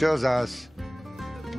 Čo zás?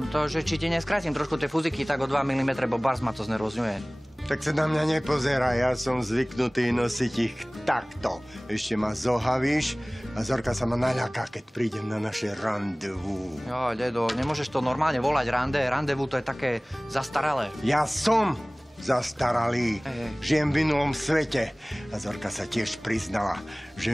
No To, že či ti neskrátim trošku tie fuziky, tak o 2 mm, bo bars ma to znervozňuje. Tak sa na mňa nepozeraj, ja som zvyknutý nosiť ich takto. Ešte ma zohavíš a Zorka sa ma naľaká, keď prídem na naše randevu. Jo, dedo, nemôžeš to normálne volať rande. Randevu to je také zastaralé. Ja som zastaralý, Hej, hej. žijem v minulom svete. A Zorka sa tiež priznala, že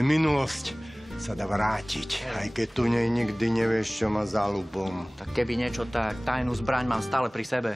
minulosť sa dá vrátiť, aj keď tu nej nikdy nevieš, čo má za ľubom. Tak keby niečo, tak tajnú zbraň mám stále pri sebe.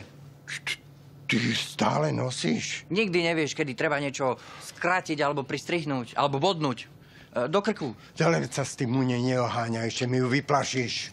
Ty stále nosíš? Nikdy nevieš, kedy treba niečo skrátiť, alebo pristrihnúť, alebo bodnúť. E, do krku. Ale sa s tým mune neoháňa, ešte mi ju vyplašíš.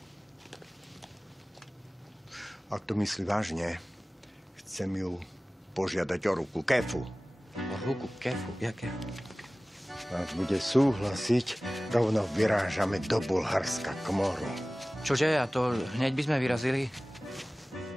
Ak to myslí vážne, chcem ju požiadať o ruku kefu. O ruku, kefu, jaké? Ak bude súhlasiť, rovno vyrážame do Bulharska k moru. Čože, a to hneď by sme vyrazili?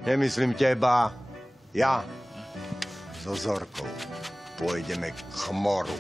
Nemyslím teba, ja so Zorkou pôjdeme k moru.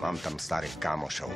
Mám tam starých kamošov.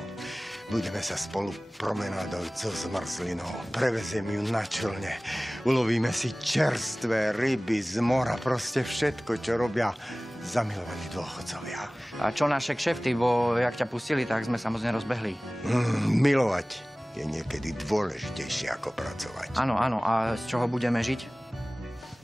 Budeme sa spolu promenádovať so zmrzlinou. Preveziem ju na člne. Ulovíme si čerstvé ryby z mora. Proste všetko, čo robia zamilovaní dôchodcovia. A čo naše kšefty, bo jak ťa pustili, tak sme sa moc nerozbehli. Mm, milovať je niekedy dôležitejšie ako pracovať. Áno, áno, a z čoho budeme žiť?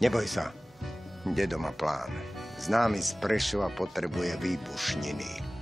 Neboj sa. Dedo má plán. Známy z Prešova potrebuje výbušniny.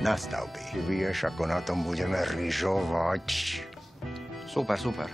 Na stavby. Vieš, ako na tom budeme ryžovať. Super, super.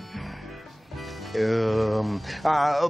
Um, a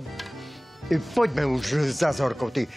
e, poďme už za Zorkou. Ty,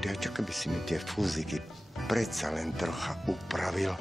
ty a čo keby si mi tie fúziky predsa len trocha upravil,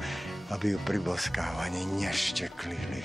aby ju pri boskávaní nešteklili.